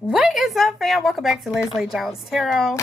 What is up, fam? Welcome back to Lesley Jones Tarot.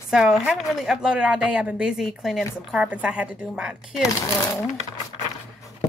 So, haven't really uploaded all day. I've been busy cleaning some carpets. I had to do my kids' room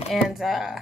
and uh,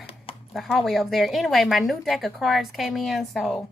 the hallway over there. Anyway, my new deck of cards came in, so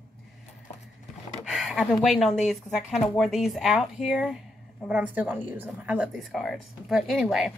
I've been waiting on these because I kind of wore these out here, but I'm still going to use them. I love these cards. But anyway,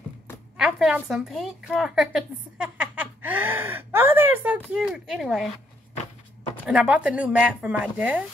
I found some pink cards. oh, they're so cute. Anyway, and I bought the new mat for my desk.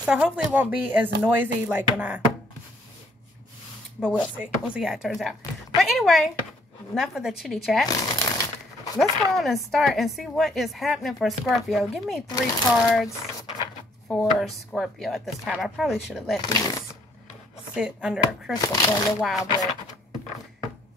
So hopefully it won't be as noisy like when I... But we'll see. We'll see how it turns out. But anyway, enough of the chitty chat. Let's go on and start and see what is happening for Scorpio. Give me three cards for Scorpio at this time. I probably should have let these sit under a crystal for a little while, but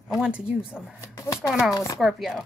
I want to use them. What's going on with Scorpio?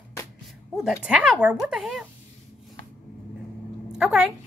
Oh, the tower. What the hell? Okay.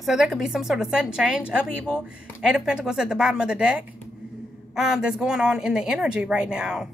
So there could be some sort of sudden change, upheaval. Eight of Pentacles at the bottom of the deck. Um, that's going on in the energy right now.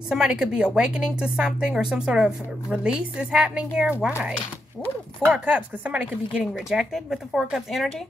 Somebody could be awakening to something or some sort of release is happening here. Why? Ooh, four Cups, because somebody could be getting rejected with the Four Cups energy.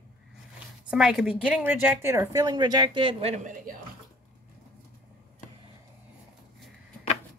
Somebody could be getting rejected or feeling rejected. Wait a minute, y'all.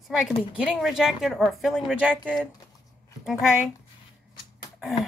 Somebody could be getting rejected or feeling rejected. Okay.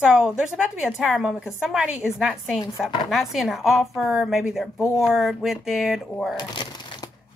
So there's about to be a tower moment because somebody is not seeing something, not seeing an offer. Maybe they're bored with it or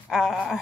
uh,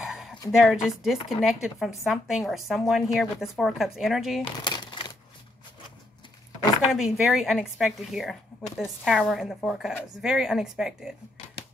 they're just disconnected from something or someone here with this Four Cups energy. It's going to be very unexpected here with this tower and the Four Cups. Very unexpected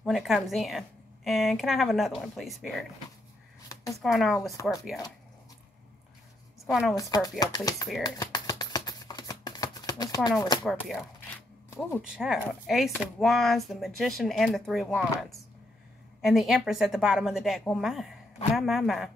when it comes in. And can I have another one, please, Spirit? What's going on with Scorpio? Going on with Scorpio, please, Spirit? What's going on with Scorpio? Ooh, child. Ace of Wands, the Magician, and the Three of Wands. And the Empress at the bottom of the deck. Oh, my. My, my, my.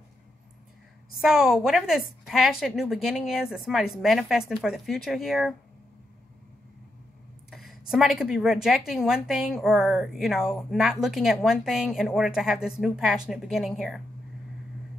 So, whatever this passionate new beginning is that somebody's manifesting for the future here, somebody could be rejecting one thing or, you know, not looking at one thing in order to have this new passionate beginning here.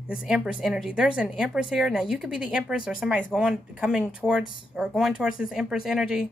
This Empress energy. There's an Empress here. Now, you could be the Empress or somebody's going, coming towards or going towards this Empress energy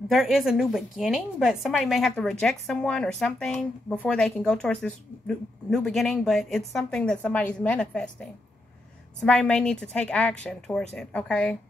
there is a new beginning, but somebody may have to reject someone or something before they can go towards this new beginning, but it's something that somebody's manifesting. Somebody may need to take action towards it, okay?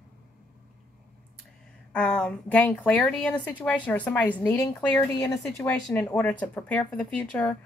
Um, gain clarity in a situation or somebody's needing clarity in a situation in order to prepare for the future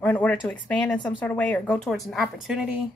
or in order to expand in some sort of way or go towards an opportunity.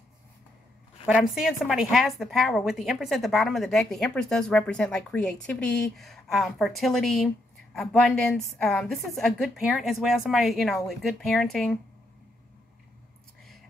But I'm seeing somebody has the power. With the Empress at the bottom of the deck, the Empress does represent like creativity, um, fertility, abundance. Um, this is a good parent as well. Somebody, you know, with good parenting,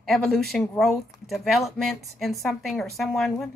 evolution, growth, development in something or someone. What?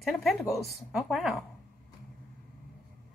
Ten of Pentacles. Oh, wow.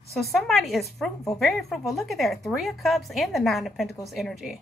So somebody is fruitful, very fruitful. Look at there. Three of Cups and the Nine of Pentacles energy.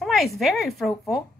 Somebody's very fruitful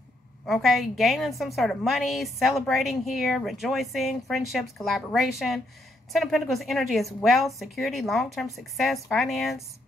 okay? Gaining some sort of money celebrating here rejoicing friendships collaboration. Ten of pentacles energy as well security long-term success finance.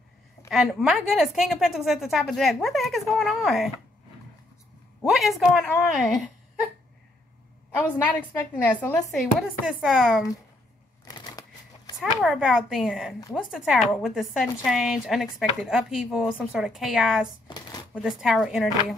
And my goodness king of pentacles at the top of the deck. What the heck is going on? What is going on? I was not expecting that. So let's see. What is this um tower about then? What's the tower? With the sudden change unexpected upheaval some sort of chaos with this tower energy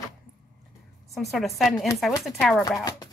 some sort of sudden insight. What's the tower about?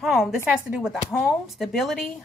Home. This has to do with the home, stability,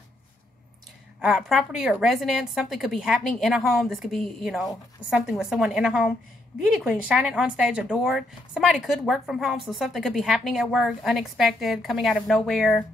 uh, property or residence. Something could be happening in a home. This could be, you know, something with someone in a home. Beauty queen, shining on stage, adored. Somebody could work from home, so something could be happening at work, unexpected, coming out of nowhere.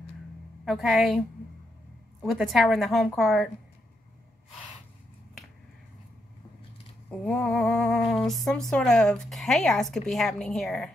Okay. With the tower and the home card. Whoa, some sort of chaos could be happening here.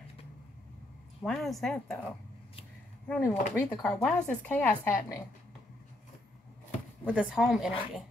Why is that, though? I don't even want to read the card. Why is this chaos happening with this home energy?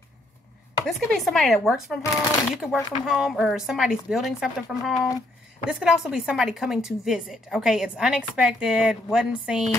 This could be somebody that works from home. You could work from home or somebody's building something from home. This could also be somebody coming to visit. Okay, it's unexpected, wasn't seen.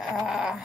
Uh,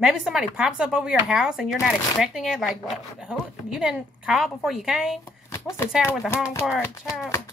maybe somebody pops up over your house and you're not expecting it. Like, what? Who, you didn't call before you came? What's the tower with the home card? Child.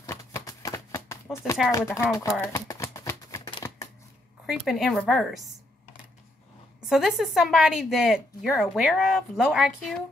What's the tower with the home card? creeping in reverse. So this is somebody that you're aware of, low IQ.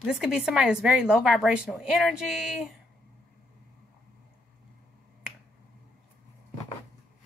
This could be somebody that's very low vibrational energy.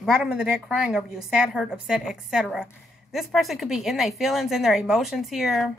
Bottom of the deck crying over you, sad, hurt, upset, etc. This person could be in their feelings, in their emotions here.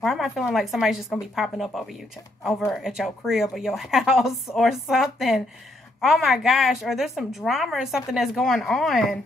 Why am I feeling like somebody's just going to be popping up over you, over at your crib or your house or something? Oh my gosh. Or there's some drama or something that's going on.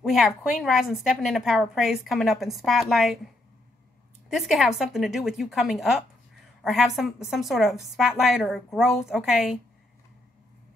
We have Queen Rising stepping into power praise coming up in spotlight. This could have something to do with you coming up or have some, some sort of spotlight or growth, okay?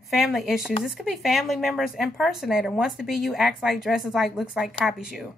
Family issues. This could be family members impersonator. Wants to be you, acts like, dresses like, looks like, copies you.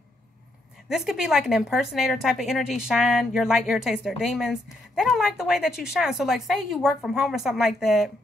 This could be like an impersonator type of energy. Shine. Your light irritates their demons. They don't like the way that you shine. So like say you work from home or something like that.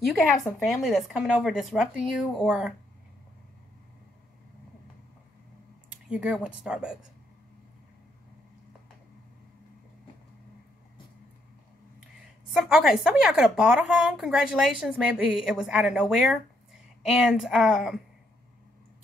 You could have some family that's coming over disrupting you or your girl went to Starbucks. Some okay, some of y'all could have bought a home. Congratulations. Maybe it was out of nowhere. And um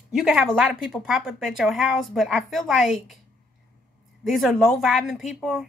you could have a lot of people pop up at your house, but I feel like these are low vibing people.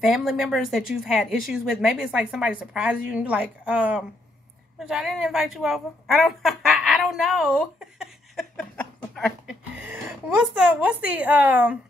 Family members that you've had issues with. Maybe it's like somebody surprises you and you're like, um, which I didn't invite you over. I don't I don't know. what's the what's the um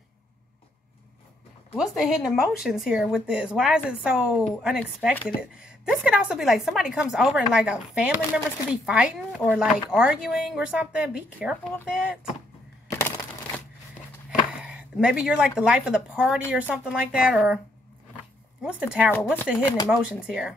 what's the hidden emotions here with this? Why is it so unexpected? This could also be like somebody comes over and like a family members could be fighting or like arguing or something. Be careful of that. Maybe you're like the life of the party or something like that. Or what's the tower? What's the hidden emotions here?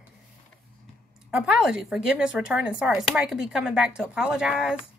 Apology, forgiveness, return, and sorry. Somebody could be coming back to apologize.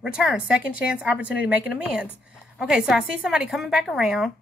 Return, second chance, opportunity, making amends. Okay, so I see somebody coming back around.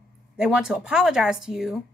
They want to apologize to you.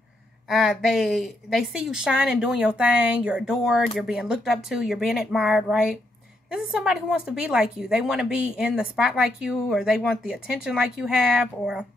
Uh, they they see you shining, doing your thing. You're adored. You're being looked up to. You're being admired, right? This is somebody who wants to be like you. They want to be in the spot like you, or they want the attention like you have, or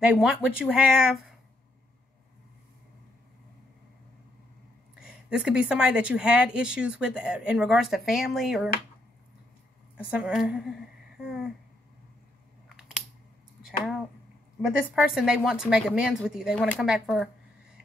they want what you have. This could be somebody that you had issues with uh, in regards to family or some uh, child. But this person, they want to make amends with you. They want to come back for,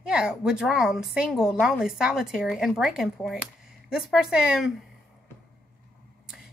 yeah, withdrawn, single, lonely, solitary, and breaking point. This person,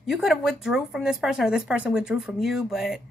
you could have withdrew from this person or this person withdrew from you, but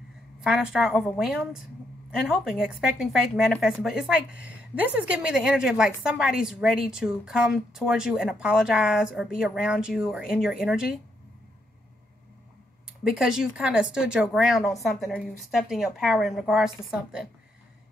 final straw overwhelmed and hoping, expecting faith, manifesting. But it's like, this is giving me the energy of like somebody's ready to come towards you and apologize or be around you or in your energy because you've kind of stood your ground on something or you've stepped in your power in regards to something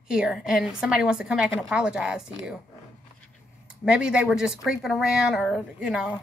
here and somebody wants to come back and apologize to you. Maybe they were just creeping around or, you know,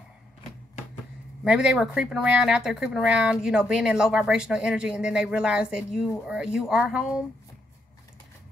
maybe they were creeping around out there creeping around, you know, being in low vibrational energy and then they realized that you are, you are home.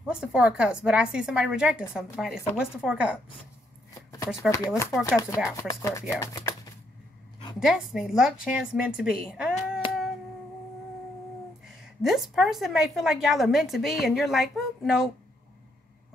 What's the Four of Cups? But I see somebody rejecting somebody. So what's the Four Cups for Scorpio? What's Four Cups about for Scorpio? Destiny, luck, chance, meant to be. Uh, this person may feel like y'all are meant to be and you're like, well, nope.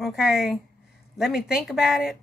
Okay. Let me think about it.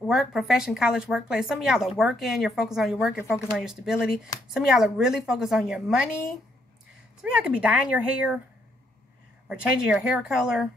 Work, profession, college, workplace. Some of y'all are working. You're focused on your work. You're focused on your stability. Some of y'all are really focused on your money. Some of y'all could be dyeing your hair or changing your hair color.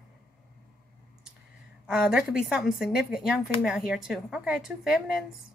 Uh, there could be something significant. Young female here too. Okay, two feminines.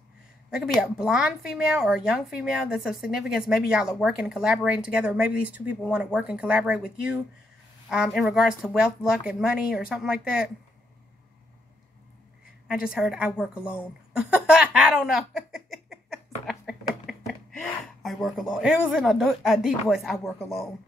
There could be a blonde female or a young female that's of significance. Maybe y'all are working and collaborating together. Or maybe these two people want to work and collaborate with you um, in regards to wealth, luck, and money or something like that. I just heard I work alone. I don't know. I work alone. It was in a, a deep voice. I work alone.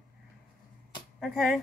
Okay.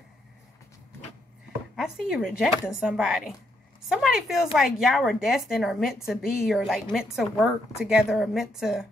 I see you rejecting somebody somebody feels like y'all were destined or meant to be or like meant to work together or meant to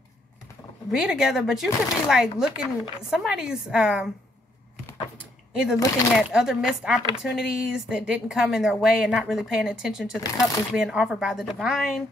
be together but you could be like looking somebody's um either looking at other missed opportunities that didn't come in their way and not really paying attention to the cup that's being offered by the divine.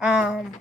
Um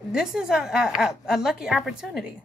this is a a, a lucky opportunity.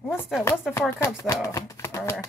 What's the what's the four cups though? Or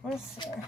what's uh,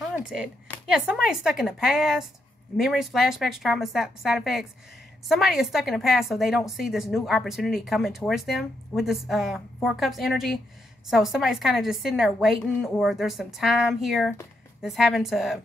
haunted yeah, somebody's stuck in the past, memories, flashbacks, trauma, side effects. somebody is stuck in the past so they don't see this new opportunity coming towards them with this uh four cups energy. So somebody's kind of just sitting there waiting or there's some time here that's having to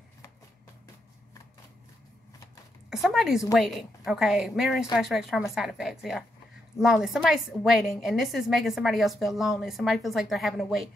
somebody's waiting okay? Memory flashbacks trauma side effects yeah. Lonely. Somebody's waiting and this is making somebody else feel lonely. Somebody feels like they're having to wait.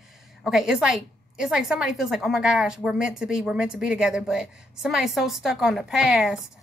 Okay it's like it's like somebody feels like oh my gosh we're meant to be we're meant to be together but somebody's so stuck on the past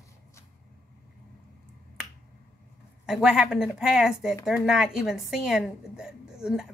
like what happened in the past that they're not even seeing,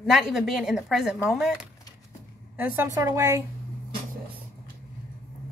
not even being in the present moment in some sort of way.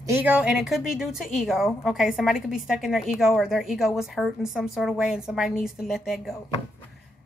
Ego, and it could be due to ego. Okay, somebody could be stuck in their ego or their ego was hurt in some sort of way and somebody needs to let that go.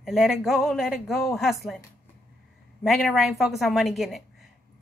And let it go, let it go, hustling. Megan and Rain, focus on money, getting it.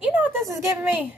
You know what this is giving me?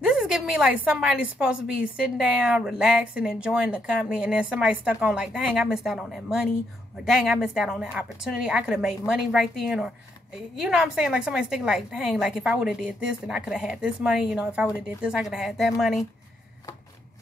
This is giving me like somebody's supposed to be sitting down, relaxing, enjoying the company, and then somebody stuck on like, dang, I missed out on that money, or dang, I missed out on that opportunity. I could have made money right then, or you know what I'm saying? Like somebody's thinking like, dang, like if I would have did this, then I could have had this money. You know, if I would have did this, I could have had that money.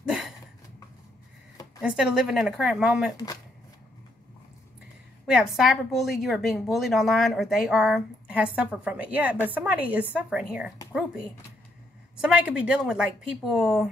Instead of living in the current moment. We have cyberbully. You are being bullied online or they are, has suffered from it. Yeah, but somebody is suffering here. Groupie somebody could be dealing with like people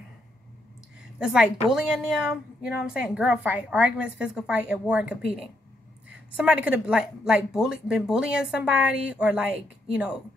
that's like bullying them, you know what I'm saying? Girl fight, arguments, physical fight, and war and competing. Somebody could have like like bully been bullying somebody or like, you know,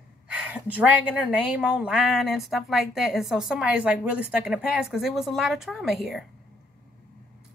dragging their name online and stuff like that. And so somebody's like really stuck in the past because there was a lot of trauma here.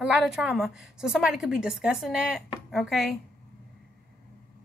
A lot of trauma. So somebody could be discussing that, okay?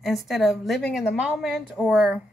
Instead of living in the moment or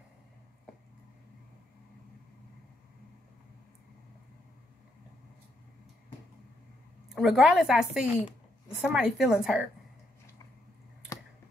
regardless, I see somebody feelings hurt.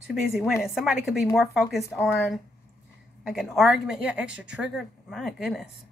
Too busy winning. Somebody could be more focused on like an argument. Yeah, extra triggered. My goodness.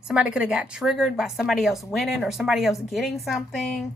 Somebody could have got triggered by somebody else winning or somebody else getting something.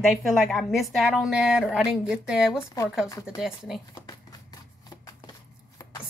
They feel like I missed out on that or I didn't get that. What's four cups with the destiny?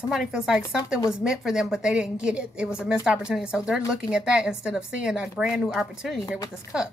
somebody feels like something was meant for them, but they didn't get it. It was a missed opportunity. So they're looking at that instead of seeing a brand new opportunity here with this cup.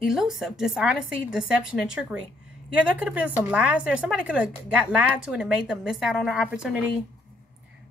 Elusive, dishonesty, deception, and trickery. Yeah, there could have been some lies there. Somebody could have got lied to and it made them miss out on an opportunity.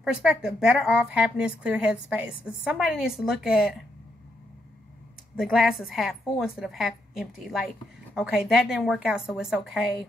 Perspective, better off, happiness, clear head space. Somebody needs to look at the glass is half full instead of half empty. Like, okay, that didn't work out, so it's okay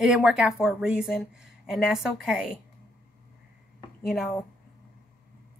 it didn't work out for a reason, and that's okay. You know,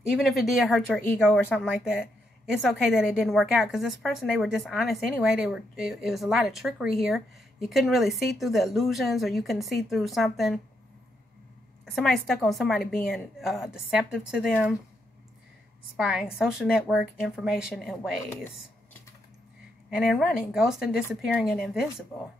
even if it did hurt your ego or something like that, it's okay that it didn't work out because this person they were dishonest anyway. They were it, it was a lot of trickery here. You couldn't really see through the illusions, or you couldn't see through something. Somebody stuck on somebody being uh, deceptive to them, spying, social network information and ways, and then running, ghost and disappearing and invisible.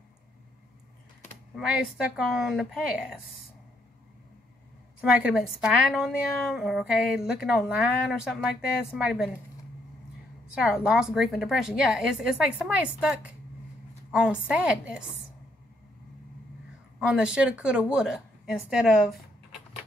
Somebody stuck on the past. Somebody could have been spying on them or, okay, looking online or something like that. Somebody been, sorry, lost, grief, and depression. Yeah, it's, it's like somebody stuck on sadness. On the shoulda, coulda, woulda. Instead of,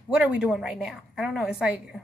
what are we doing right now? I don't know. It's like,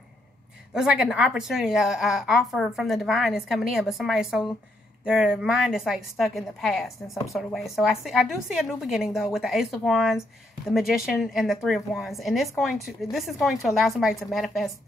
there's like an opportunity, uh, offer from the divine is coming in, but somebody's so their mind is like stuck in the past in some sort of way. So I see I do see a new beginning though with the Ace of Wands, the Magician, and the Three of Wands. And this going to this is going to allow somebody to manifest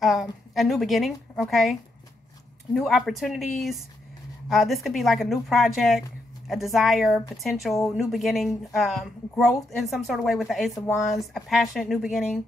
um, a new beginning, okay? New opportunities. Uh, this could be like a new project, a desire, potential, new beginning, um, growth in some sort of way with the Ace of Wands, a passionate new beginning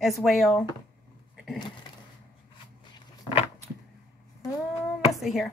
as well. Um, let's see here.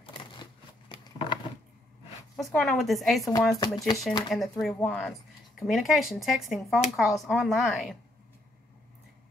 What's going on with this Ace of Wands, the Magician, and the Three of Wands? Communication, texting, phone calls, online,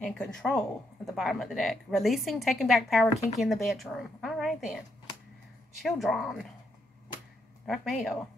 and control at the bottom of the deck. Releasing, taking back power, kinky in the bedroom. All right, then. Children. Dark Mayo.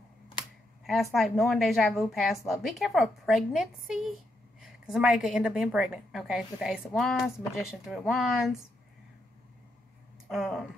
Past life, knowing deja vu, past love. Be careful of pregnancy. Because somebody could end up being pregnant. Okay, with the Ace of Wands, the Magician, Three of Wands. Um,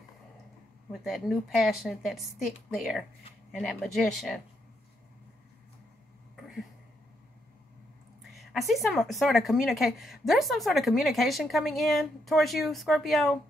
with that new passion, that stick there and that magician. I see some sort of communicate. There's some sort of communication coming in towards you, Scorpio.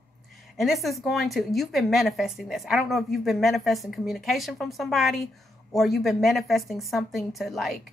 And this is going to, you've been manifesting this. I don't know if you've been manifesting communication from somebody or you've been manifesting something to like,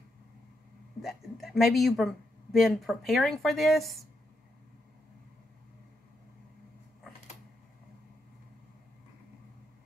maybe you've been preparing for this.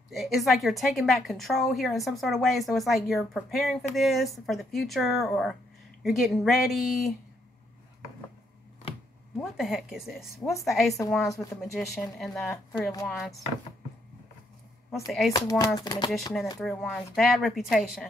It's like you're taking back control here in some sort of way. So it's like you're preparing for this, for the future, or you're getting ready what the heck is this? What's the Ace of Wands with the Magician and the Three of Wands? What's the Ace of Wands, the Magician, and the Three of Wands? Bad reputation.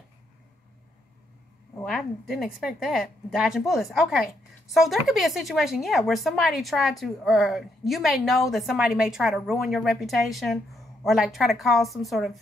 Oh, I didn't expect that. Dodging bullets. Okay. So there could be a situation, yeah, where somebody tried to, or you may know that somebody may try to ruin your reputation or like try to cause some sort of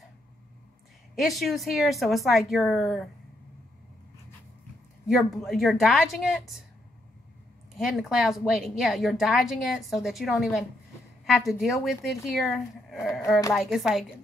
issues here. So it's like you're, you're, you're dodging it head in the clouds waiting. Yeah, you're dodging it so that you don't even have to deal with it here. Or, or like, it's like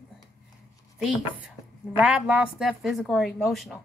thief. Rob, lost, theft, physical or emotional.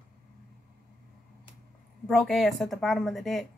Broke ass at the bottom of the deck.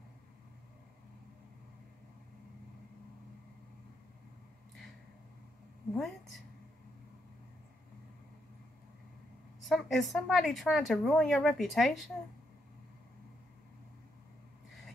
What? Some is somebody trying to ruin your reputation?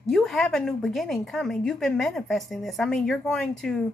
you have a new beginning coming. You've been manifesting this. I mean, you're going to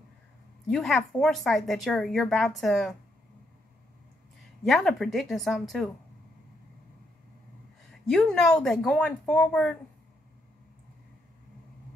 you have foresight that you're you're about to y'all are predicting something too. You know that going forward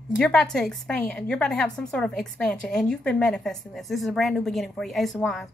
you're about to expand. You're about to have some sort of expansion, and you've been manifesting this. This is a brand new beginning for you, Ace of Wands.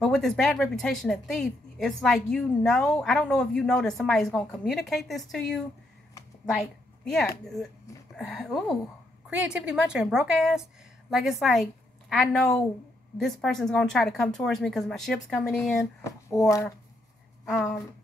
But with this bad reputation of thief, it's like you know. I don't know if you know that somebody's going to communicate this to you. Like yeah, ooh, creativity muncher and broke ass. Like it's like I know this person's gonna try to come towards me because my ship's coming in, or um,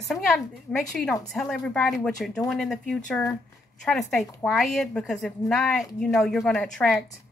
some of y'all make sure you don't tell everybody what you're doing in the future. Try to stay quiet because if not, you know you're gonna attract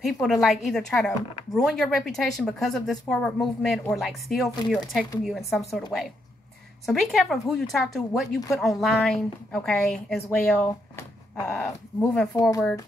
people to like either try to ruin your reputation because of this forward movement or like steal from you or take from you in some sort of way. So be careful of who you talk to, what you put online, okay, as well. Uh, moving forward.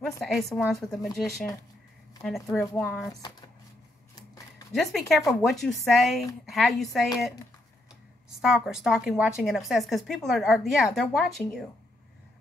What's the Ace of Wands with the Magician and the Three of Wands? Just be careful what you say, how you say it. Stalker, stalking, watching, and obsessed. Because people are, are, yeah, they're watching you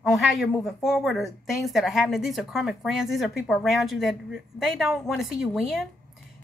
on how you're moving forward or things that are happening. These are karmic friends. These are people around you that they don't want to see you win.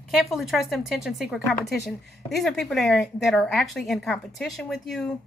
Can't fully trust them. Tension, secret competition. These are people that are, that are actually in competition with you.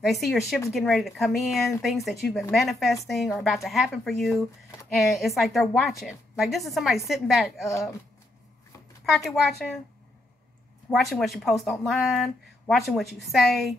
They see your ships getting ready to come in, things that you've been manifesting or about to happen for you. And it's like they're watching. Like this is somebody sitting back, um, pocket watching, watching what you post online, watching what you say.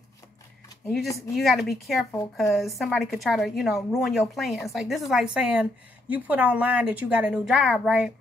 And you just, you got to be careful because somebody could try to, you know, ruin your plans. Like this is like saying you put online that you got a new job, right?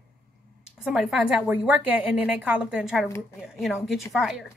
somebody finds out where you work at and then they call up there and try to, you know, get you fired.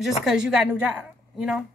Just because you got a new job, you know.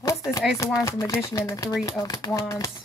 What's this Ace of Wands, the Magician, and the Three of Wands?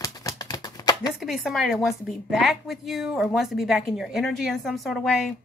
This could be somebody that wants to be back with you or wants to be back in your energy in some sort of way.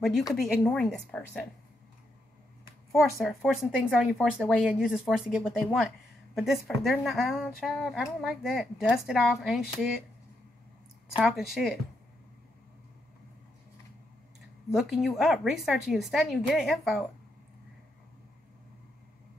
But you could be ignoring this person. Forcer. Forcing things on you, force the way in, uses force to get what they want. But this, they're not, oh, child, I don't like that. Dust it off, ain't shit. Talking shit looking you up, researching you, studying you, getting info.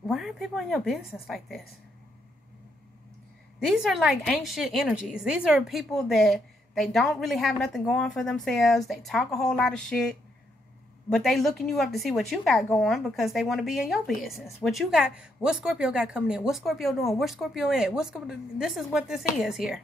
Why aren't people in your business like this? These are like ancient energies. These are people that they don't really have nothing going for themselves. They talk a whole lot of shit. But they looking you up to see what you got going because they want to be in your business. What you got, what Scorpio got coming in? What Scorpio doing? Where Scorpio at? What Scorpio, this is what this is here.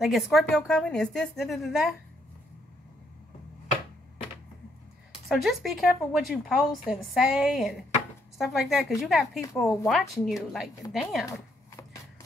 Like, is Scorpio coming? Is this, da, da, da, da? So just be careful what you post and say and stuff like that because you got people watching you. Like, damn.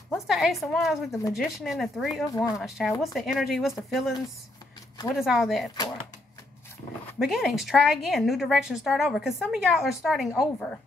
What's the Ace of Wands with the Magician and the Three of Wands, child? What's the energy? What's the feelings? What is all that for? Beginnings. Try again. New direction. Start over. Because some of y'all are starting over.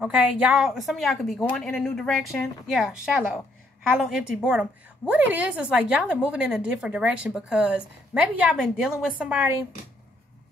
Okay? Y'all, some of y'all could be going in a new direction. Yeah, shallow. Hollow, empty, boredom. What it is, is like y'all are moving in a different direction because maybe y'all been dealing with somebody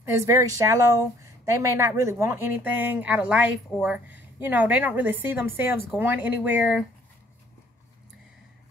is very shallow. They may not really want anything out of life or, you know, they don't really see themselves going anywhere.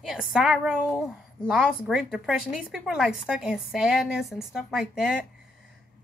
Yeah, sorrow, loss, grief, depression. These people are like stuck in sadness and stuff like that.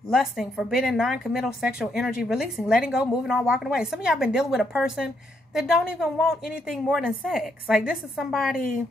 Lusting, forbidden, non-committal sexual energy, releasing, letting go, moving on, walking away. Some of y'all been dealing with a person that don't even want anything more than sex. Like this is somebody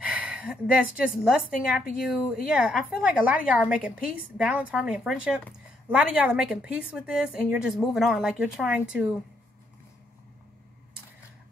that's just lusting after you. Yeah, I feel like a lot of y'all are making peace, balance, harmony, and friendship. A lot of y'all are making peace with this and you're just moving on. Like you're trying to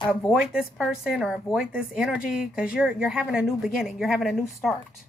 avoid this person or avoid this energy because you're you're having a new beginning. You're having a new start.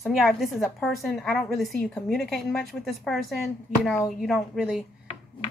Some y'all, if this is a person, I don't really see you communicating much with this person. You know, you don't really,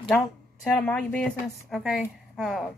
don't tell them all your business, okay? Uh,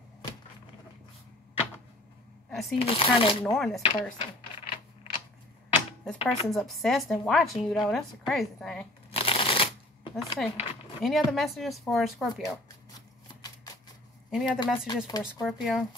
I see you just kind of ignoring this person. This person's obsessed and watching you, though. That's a crazy thing. Let's see. Any other messages for Scorpio? Any other messages for Scorpio?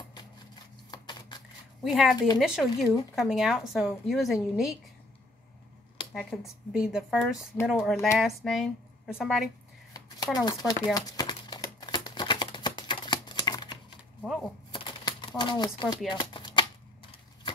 We have the initial U coming out. So U is in unique. That could be the first, middle, or last name for somebody. What's going on with Scorpio? Whoa. What's going on with Scorpio?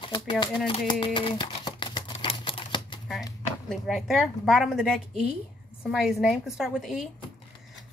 Scorpio energy. Alright, leave it right there. Bottom of the deck, E. Somebody's name could start with E.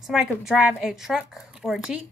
Somebody could drive a truck or a Jeep.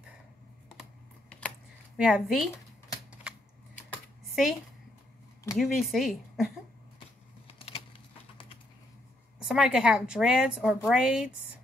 We have V, C, UVC. Somebody could have dreads or braids.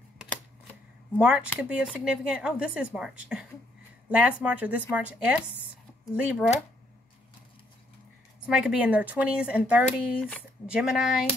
March could be a significant. Oh, this is March. Last March or this March. S, Libra. Somebody could be in their 20s and 30s. Gemini.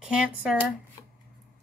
Cancer.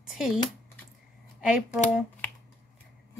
T. April.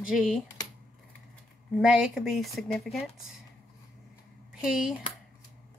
G. May could be significant. P,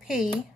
P.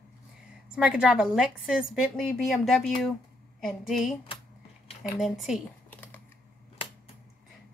Somebody could drive a Lexus, Bentley, BMW, and D, and then T.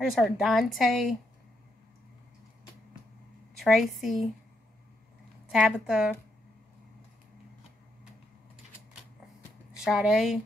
I just heard Dante, Tracy, Tabitha, Sade,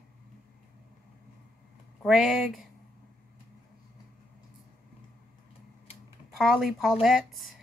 Greg, Polly, Paulette,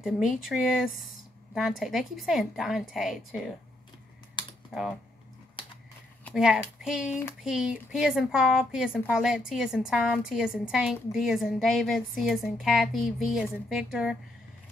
Demetrius, Dante. They keep saying Dante too. So we have P, P, P is in Paul, P is in Paulette, T is in Tom, T is in Tank, D is in David, C is in Kathy, V is in Victor,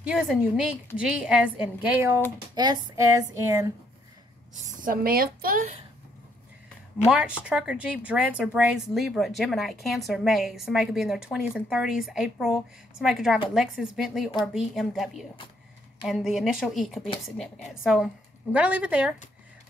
U is in Unique, G as in Gail, S as in Samantha, March, trucker, Jeep, dreads or braids, Libra, Gemini, Cancer, May. Somebody could be in their 20s and 30s, April. Somebody could drive a Lexus, Bentley, or BMW. And the initial E could be significant. So I'm going to leave it there.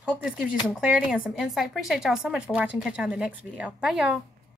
Hope this gives you some clarity and some insight. Appreciate y'all so much for watching. Catch you on the next video. Bye, y'all.